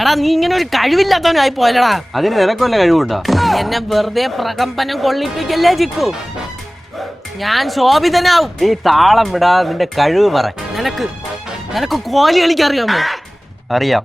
എടാ നീ ഇങ്ങനെ ഒരു കഴിവില്ലാത്തവനായി പോയലടാ അതിന് നിനക്കല്ല കഴിവുണ്ടോ? എന്നെ വെറുതെ പ്രകമ്പനം കൊള്ളിപ്പിക്കല്ലേ ചിക്കു. ഞാൻ ശോഭിതനാവും. നീ താളം വിടാതെ നിന്റെ കഴിവ് പറ. നിനക്ക് നിനക്ക് കോലി കളിക്കറിയാമോ അറിയാം.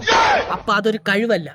അപ്പൊ അതൊരു കഴിവല്ല.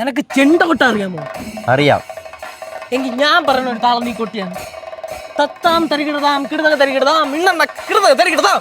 നിനക്ക് ചെണ്ട ചെണ്ടകൊട്ട അറിയാമോ? അറിയാം. എങ്കിൽ ഞാൻ പറഞ്ഞ ഒരു താളം നീ കൊട്ടിയാണ്. തത്താം തരികിടതാം കിടതക തരികിടതാം മിണ്ണെണ്ണ കിടതക തരികിടതാം.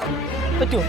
പറ്റുമോ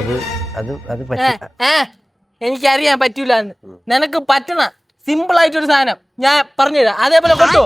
അത് അത് അത് പറ്റില്ല. എനിക്കറിയാൻ പറ്റൂല നിനക്ക് പറ്റണ സിമ്പിൾ ആയിട്ടൊരു സാധനം ഞാൻ പറഞ്ഞു പറഞ്ഞുതരാം. അതേപോലെ കൊട്ടോ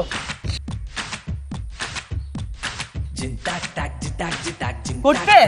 കൊട്ടേ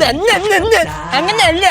തന്നെ, തന്നെ, തന്നെ. അങ്ങനെയല്ല.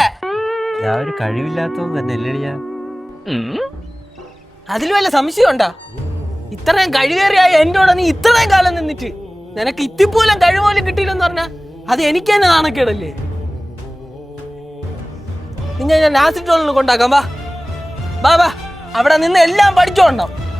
ഞാൻ ഒരു കഴിവില്ലാത്തവൻ തന്നെ അല്ലേ ഞാൻ. അതിൽ വല്ല സംശയമുണ്ടാ ഇത്രയും കഴിവേറിയായ എന്നോട് നീ ഇത്രയും കാലം നിന്നിട്ട് നിനക്ക് ഇത്തിപ്പോലും കഴിവോലും കിട്ടിയില്ലെന്ന് പറഞ്ഞാ അത് എനിക്ക് തന്നെ നാണക്കേടല്ലേ? ഞാൻ ആസിഡ് കൊണ്ടാക്കാം വാ. വാ വാ. അവിടെ നിന്ന് എല്ലാം പഠിച്ചോണ്ടാവും